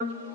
you.